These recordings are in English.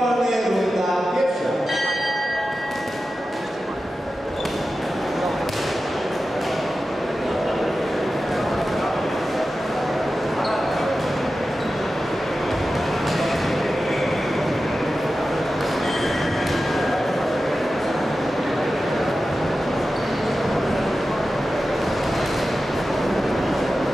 Bendiciones.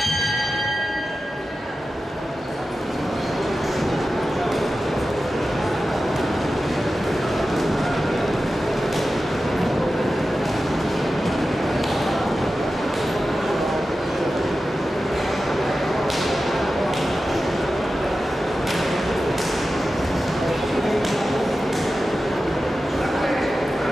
you